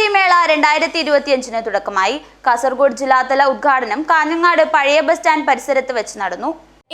ഖാദി മേള രണ്ടായിരത്തി ഇരുപത്തിയഞ്ചിന് തുടക്കമായി. കാസർഗോഡ് ജില്ലാതല ഉദ്ഘാടനം കാഞ്ഞങ്ങാട് പഴയ ബസ് സ്റ്റാൻഡ് പരിസരത്ത് വെച്ച് നടന്നു.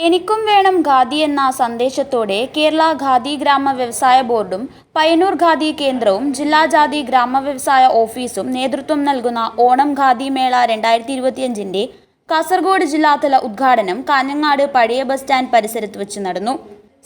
എനിക്കും വേണം ഖാദി എന്ന സന്ദേശത്തോടെ കേരള ഖാദി ഗ്രാമ വ്യവസായ ബോർഡും പയ്യന്നൂർ ഖാദി കേന്ദ്രവും ജില്ലാ ജാതി ഗ്രാമ വ്യവസായ ഓഫീസും നേതൃത്വം നൽകുന്ന ഓണം ഖാദി മേള രണ്ടായിരത്തി ഇരുപത്തിയഞ്ചിന്റെ കാസർഗോഡ് ജില്ലാതല ഉദ്ഘാടനം കാഞ്ഞങ്ങാട് പഴയ ബസ് സ്റ്റാൻഡ് പരിസരത്ത് വെച്ച് നടന്നു.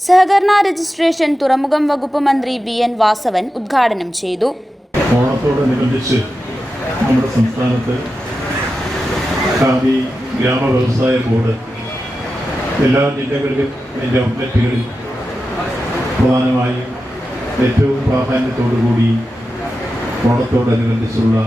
സഹകരണ രജിസ്ട്രേഷൻ തുറമുഖം വകുപ്പ് മന്ത്രി വി എൻ വാസവൻ ഉദ്ഘാടനം ചെയ്തു. ഓണത്തോടനുബന്ധിച്ച് നമ്മുടെ സംസ്ഥാനത്ത് ഖാദി ഗ്രാമ വ്യവസായ ബോർഡ് എല്ലാ ജില്ലകളിലും അതിന്റെ ഔട്ട്ലെറ്റുകളിൽ പ്രധാനമായും ഏറ്റവും പ്രാധാന്യത്തോടുകൂടി ഓണത്തോടനുബന്ധിച്ചുള്ള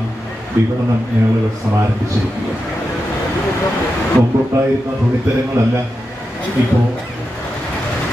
വിപണനം ഞങ്ങൾ സമാരംഭിച്ചിരിക്കുക മുമ്പുണ്ടായിരുന്ന തുണിത്തരങ്ങളല്ല ഇപ്പോൾ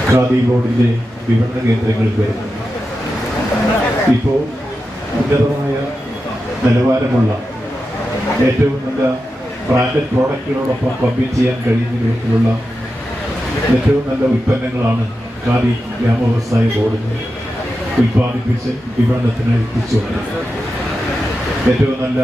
ഖാദി ബോർഡിന്റെ വിപണന കേന്ദ്രങ്ങളിൽ വരുന്നത്. ഇപ്പോൾ ഉന്നതമായ നിലവാരമുള്ള ഏറ്റവും നല്ല ബ്രാൻഡഡ് പ്രോഡക്റ്റുകളോടൊപ്പം കമ്പീറ്റ് ചെയ്യാൻ കഴിയുന്ന വിധത്തിലുള്ള ഏറ്റവും നല്ല ഉൽപ്പന്നങ്ങളാണ് ഖാദി ഗ്രാമവ്യവസായ ബോർഡിന് ഉൽപ്പാദിപ്പിച്ച് വിപണനത്തിന് എത്തിച്ചു ഏറ്റവും നല്ല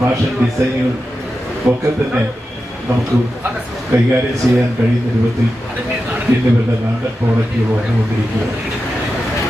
ഫാഷൻ ഡിസൈനുകൾ ഒക്കെ തന്നെ നമുക്ക് കൈകാര്യം ചെയ്യാൻ കഴിയുന്ന രൂപത്തിൽ ഇന്ന് ഇവരുടെ ബ്രാൻഡഡ് പ്രോഡക്റ്റുകൾ വന്നുകൊണ്ടിരിക്കുകയാണ്.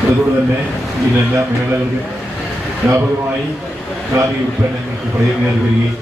അതുകൊണ്ട് തന്നെ ഇതിലെല്ലാ മേളകളിലും വ്യാപകമായി ഖാദി ഉൽപ്പന്നങ്ങൾക്ക് പ്രയോജനം വരികയും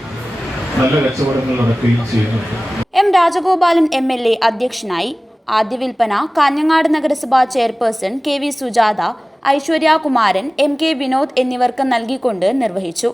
നല്ല കച്ചവടങ്ങൾ നടക്കുകയും ചെയ്യുന്നുണ്ട് M Rajagopalan M L A അധ്യക്ഷനായി ആദ്യ വിൽപ്പന കാഞ്ഞങ്ങാട് നഗരസഭാ chairperson K V Sujatha Aishwarya Kumaran M K Vinod എന്നിവർക്ക് നൽകിക്കൊണ്ട് നിർവഹിച്ചു.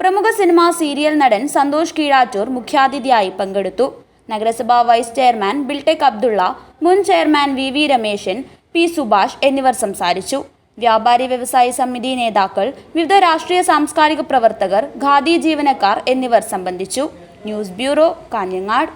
പ്രമുഖ സിനിമാ സീരിയൽ നടൻ സന്തോഷ് കീഴാറ്റൂർ മുഖ്യാതിഥിയായി പങ്കെടുത്തു. നഗരസഭാ വൈസ് ചെയർമാൻ ബിൽടെക് അബ്ദുള്ള മുൻ chairman V V Rameshan P Subhash എന്നിവർ സംസാരിച്ചു. വ്യാപാരി വ്യവസായി സമിതി നേതാക്കൾ വിവിധ രാഷ്ട്രീയ സാംസ്കാരിക പ്രവർത്തകർ ഖാദി ജീവനക്കാർ എന്നിവർ സംബന്ധിച്ചു. News bureau Kanhangad.